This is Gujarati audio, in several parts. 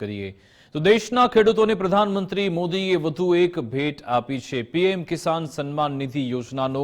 કરીએ. તો દેશના ખેડૂતોને પ્રધાનમંત્રી મોદીએ વધુ એક ભેટ આપી છે. પીએમ કિસાન સન્માન નિધિ યોજનાનો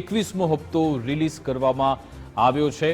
એકવીસમો હપ્તો રિલીઝ કરવામાં આવ્યો છે.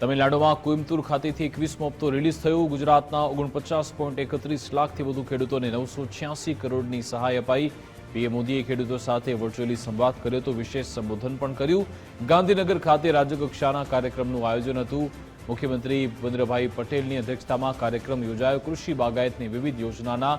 તમિલનાડુમાં કોઇમ્બતુર ખાતેથી એકવીસમો હપ્તો રિલીઝ થયો. ગુજરાતના ઓગણપચાસ પોઈન્ટ એકત્રીસ લાખથી વધુ ખેડૂતોને નવસો છ્યાસી કરોડની સહાય અપાઈ. પીએમ મોદીએ ખેડૂતો સાથે વર્ચ્યુઅલી સંવાદ કર્યો તો વિશેષ સંબોધન પણ કર્યું. ગાંધીનગર ખાતે રાજ્યકક્ષાના કાર્યક્રમનું આયોજન હતું. મુખ્યમંત્રી ભૂપેન્દ્રભાઈ પટેલની અધ્યક્ષતામાં કાર્યક્રમ યોજાયો. કૃષિ બાગાયતની વિવિધ યોજનાના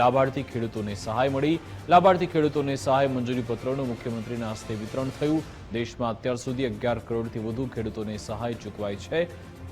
લાભાર્થી ખેડૂતોને સહાય મળી. લાભાર્થી ખેડૂતોને સહાય મંજૂરી પત્રોનું મુખ્યમંત્રીના હસ્તે વિતરણ થયું. દેશમાં અત્યાર સુધી અગિયાર કરોડથી વધુ ખેડૂતોને સહાય ચૂકવાઈ છે.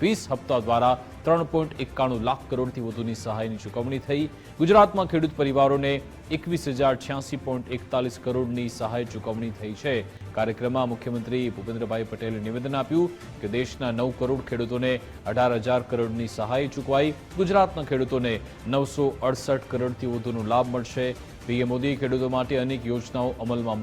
વીસ હપ્તા દ્વારા ત્રણ પોઈન્ટ એકાણું લાખ કરોડથી વધુની સહાયની ચૂકવણી થઈ. ગુજરાતમાં ખેડૂત પરિવારોને એકવીસ હજાર છ્યાસી પોઈન્ટ એકતાલીસ કરોડની સહાય ચૂકવણી થઈ છે. કાર્યક્રમમાં મુખ્યમંત્રી ભૂપેન્દ્રભાઈ પટેલે નિવેદન આપ્યું કે દેશના નવ કરોડ ખેડૂતોને અઢાર હજાર કરોડની સહાય ચૂકવાઈ, ગુજરાતના ખેડૂતોને નવસો અડસઠ કરોડથી વધુનો લાભ મળશે. પીએમ મોદીએ ખેડૂતો માટે અનેક યોજનાઓ અમલમાં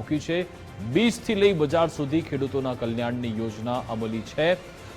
મૂકી છે. બીજથી લઈ બજાર સુધી ખેડૂતોના કલ્યાણની યોજના અમલી છે.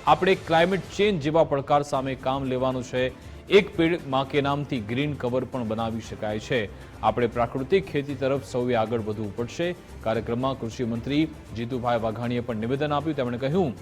આપણે ક્લાઇમેટ ચેન્જ જેવા પડકાર સામે કામ લેવાનું છે. એક પેડમાં કે નામથી ગ્રીન કવર પણ બનાવી શકાય છે. આપણે પ્રાકૃતિક ખેતી તરફ સૌએ આગળ વધવું પડશે. કાર્યક્રમમાં કૃષિ મંત્રી જીતુભાઈ વાઘાણીએ પણ નિવેદન આપ્યું. તેમણે કહ્યું,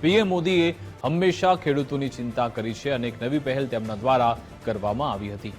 પીએમ મોદીએ હંમેશા ખેડૂતોની ચિંતા કરી છે અને એક નવી પહેલ તેમના દ્વારા કરવામાં આવી હતી.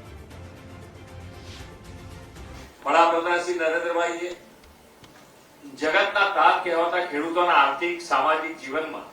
જગતના તાત કહેવાતા ખેડૂતોના આર્થિક, સામાજિક જીવનમાં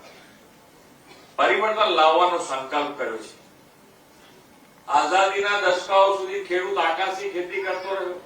પરિવર્તન લાવવાનો સંકલ્પ કર્યો છે. આઝાદીના દશકાઓ સુધી ખેડૂત આકાશી ખેતી કરતો રહ્યો.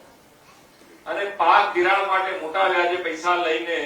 અને પાક ધિરાણ માટે મોટા વ્યાજે પૈસા લઈને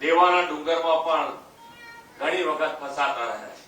દેવાના ડુંગરમાં પણ ઘણી વખત ફસાતા રહ્યા છે.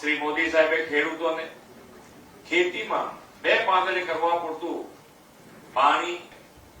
શ્રી મોદી સાહેબે ખેડૂતોને ખેતીમાં બે પાંદડે કરવા પૂરતું પાણી,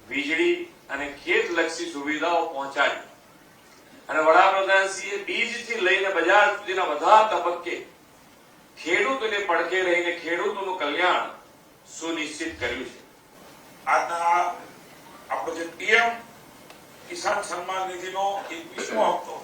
વીજળી અને ખેતલક્ષી સુવિધાઓ પહોંચાડી. અને વડાપ્રધાનશ્રીએ બીજથી લઈને બજાર સુધીના બધા તબક્કે ખેડૂતોને પડખે રહીને ખેડૂતોનું કલ્યાણ સુનિશ્ચિત કર્યું છે. આજના આપણો જે પીએમ કિસાન સન્માન નિધિનો એકવીસમો હપ્તો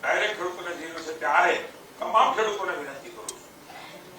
ડાયરેક્ટ ખેડૂતોને જઈ છે ત્યારે તમામ ખેડૂતોને વિનંતી કરું છું.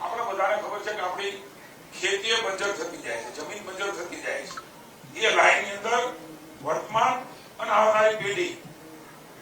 આપણે બધાને ખબર છે કે આપણી ખેતી બંજર થતી જાય છે, જમીન બંજર થતી જાય છે. એ લાઈનની અંદર વર્તમાન અને આવનારી પેઢી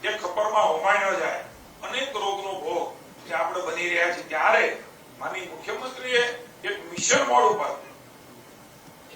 એ ખપરમાં હોમાઈ ન જાય, અનેક રોગનો ભોગ જે આપણે બની રહ્યા છે મુખ્યમંત્રીએ એક મોડું મોડ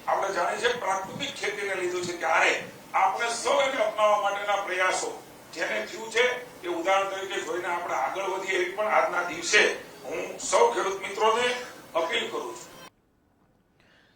આપણે જાણીએ છીએ પ્રાકૃતિક ખેતીને લીધું છે ત્યારે આપણે સૌ એને અપનાવવા માટેના પ્રયાસો જેને થયું છે એ ઉદાહરણ તરીકે જોઈને આપણે આગળ વધીએ એવી પણ આજના દિવસે હું સૌ ખેડૂત મિત્રોને અપીલ કરું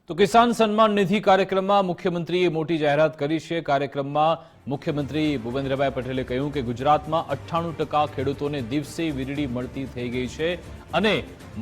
તો કિસાન સન્માન નિધિ કાર્યક્રમમાં મુખ્યમંત્રીએ મોટી જાહેરાત કરી છે. કાર્યક્રમમાં મુખ્યમંત્રી ભૂપેન્દ્રભાઈ પટેલે કહ્યું કે ગુજરાતમાં અઠ્ઠાણું ટકા ખેડૂતોને દિવસે વીજળી મળતી થઈ ગઈ છે અને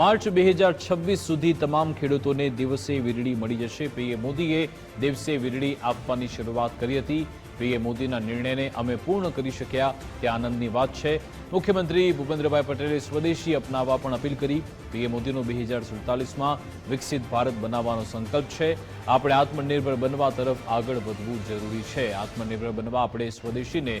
માર્ચ બે હજાર છવ્વીસ સુધી તમામ ખેડૂતોને દિવસે વીજળી મળી જશે. પીએમ મોદીએ દિવસે વીજળી આપવાની શરૂઆત કરી હતી. પીએમ મોદીના નિર્ણયને અમે પૂર્ણ કરી શક્યા. તે આનંદની વાત છે. મુખ્યમંત્રી ભૂપેન્દ્રભાઈ પટેલે સ્વદેશી અપનાવવા પણ અપીલ કરી. પીએમ મોદીનો બે હજાર સુડતાલીસમાં વિકસિત ભારત બનાવવાનો સંકલ્પ છે. આપણે આત્મનિર્ભર બનવા તરફ આગળ વધવું જરૂરી છે. આત્મનિર્ભર બનવા આપણે સ્વદેશીને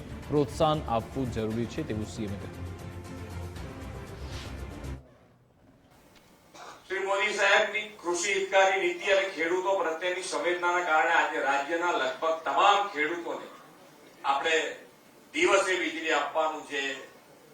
પ્રોત્સાહન આપવું જરૂરી છે તેવું સીએમએ કહ્યું. કૃષિ હિતકારી નીતિ અને ખેડૂતો પ્રત્યેની સંવેદનાના કારણે આજે રાજ્યના લગભગ તમામ ખેડૂતોને આપણે દિવસે વીજળી આપવાનું જે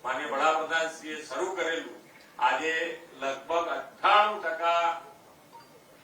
માન્ય વડાપ્રધાનશ્રીએ શરૂ કરેલું, આજે લગભગ અઠ્ઠાણું ટકા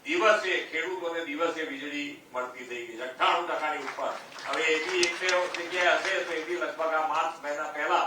દિવસે ખેડૂતોને દિવસે વીજળી મળતી થઈ ગઈ છે. અઠ્ઠાણું ટકાની ઉપર. હવે એવી એક જગ્યાએ હશે તો એવી લગભગ આ માર્ચ મહિના પહેલા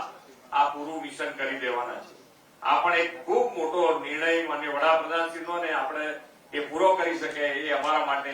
આ પૂરું મિશન કરી દેવાના છે. આ પણ એક ખૂબ મોટો નિર્ણય માન્ય વડાપ્રધાનશ્રીનો ને આપણે એ પૂરો કરી શકે એ અમારા માટે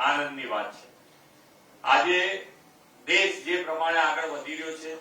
આનંદની વાત છે. આજે દેશ જે પ્રમાણે આગળ વધી રહ્યો છે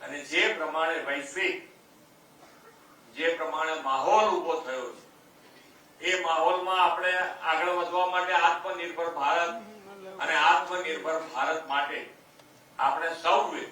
અને જે પ્રમાણે વૈશ્વિક જે પ્રમાણે માહોલ ઊભો થયો છે, એ માહોલમાં આપણે આગળ વધવા માટે આત્મનિર્ભર ભારત અને આત્મનિર્ભર ભારત માટે આપણે સૌએ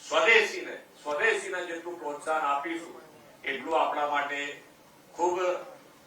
સ્વદેશીને સ્વદેશીને જેટલું પ્રોત્સાહન આપીશું, એટલું આપણા માટે ખૂબ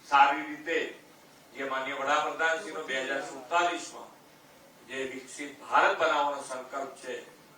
સારી રીતે જે માન્ય વડાપ્રધાનશ્રીનો બે હજાર જે વિકસિત ભારત બનાવવાનો સંકલ્પ છે,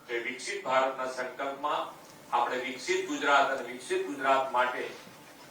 તે વિકસિત ભારતના સંકલ્પમાં આપણે વિકસિત ગુજરાત અને વિકસિત ગુજરાત માટે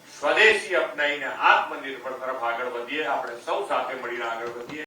સ્વદેશી અપનાવીને આત્મનિર્ભર તરફ આગળ વધીએ, આપણે સૌ સાથે મળીને આગળ વધીએ.